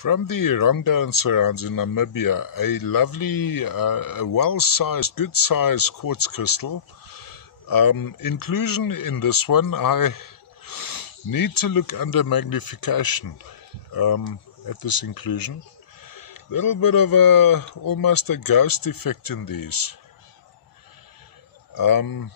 From the Erongo and surrounds in Namibia, a lovely, uh, well-sized, good-sized quartz crystal. Um, inclusion in this one, I need to look under magnification um, at this inclusion. Little bit of a, almost a ghost effect in these. Um,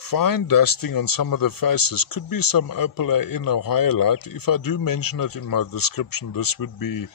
Fine dusting on some of the faces could be some opala in a higher light. If I do mention it in my description, this would be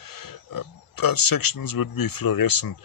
uh, sections would be fluorescent.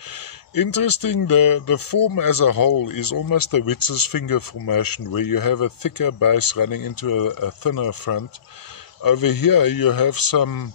Interesting, the, the form as a whole is almost a witch's finger formation where you have a thicker base running into a, a thinner front. Over here you have some,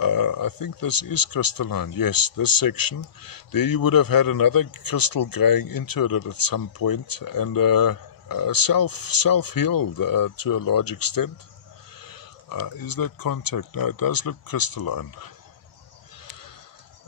uh, I think this is crystalline, yes, this section. There you would have had another crystal graying into it at some point and uh, uh, self self healed uh, to a large extent. Uh, is that contact? No, it does look crystalline.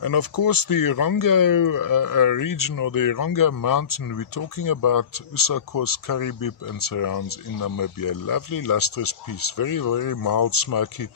And of course, the Erongo uh, uh, region or the Erongo mountain, we're talking about Usakos, Karibib, and surrounds in Namibia. Lovely, lustrous piece, very, very mild, smoky,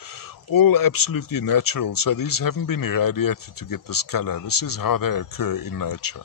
all absolutely natural. So these haven't been irradiated to get this color. This is how they occur in nature.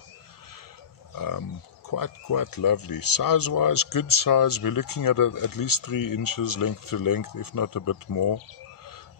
Um, quite quite lovely. Size wise good size. We're looking at a, at least three inches length to length if not a bit more.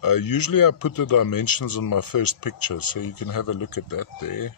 Uh, usually I put the dimensions on my first picture so you can have a look at that there